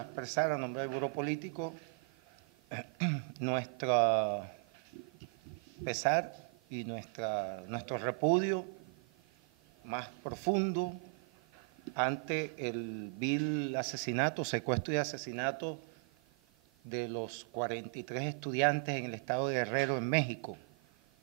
expresar a nombre del Buró Político nuestro pesar y nuestra, nuestro repudio más profundo ante el vil asesinato, secuestro y asesinato de los 43 estudiantes en el estado de Guerrero, en México.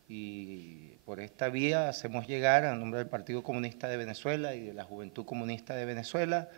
Y por esta vía hacemos llegar, a nombre del Partido Comunista de Venezuela y de la Juventud Comunista de Venezuela,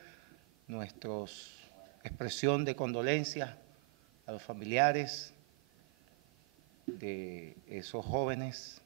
nuestra expresión de condolencias a los familiares de esos jóvenes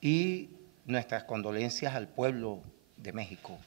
y nuestras condolencias al pueblo de México.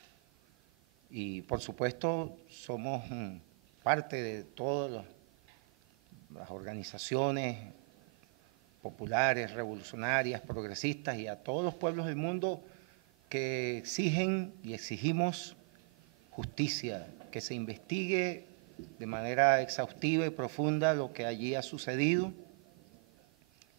Y por supuesto somos mm, parte de todas las organizaciones populares, revolucionarias, progresistas y a todos los pueblos del mundo que exigen y exigimos justicia, que se investigue de manera exhaustiva y profunda lo que allí ha sucedido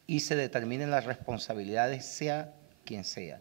y se determinen las responsabilidades, sea quien sea,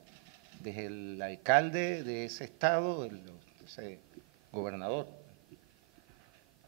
desde el alcalde de ese estado, el, ese gobernador,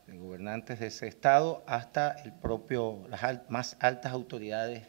de gobernantes de ese estado, hasta el propio, las más altas autoridades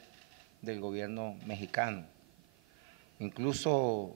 del gobierno mexicano. Incluso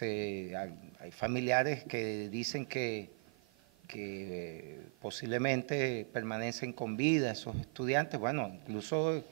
hay familiares que dicen que, que posiblemente permanecen con vida esos estudiantes. Bueno, incluso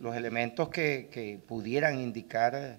los elementos que, que pudieran indicar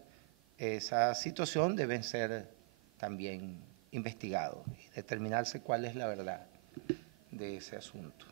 esa situación deben ser también investigados y determinarse cuál es la verdad de ese asunto.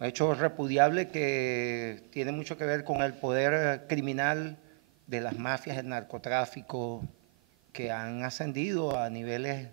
Un hecho repudiable que tiene mucho que ver con el poder criminal de las mafias del narcotráfico que han ascendido a niveles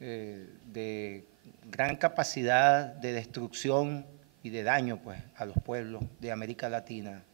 eh, de gran capacidad de destrucción y de daño pues, a los pueblos de América Latina,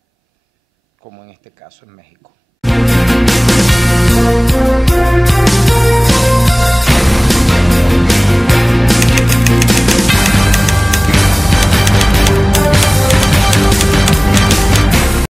como en este caso en México.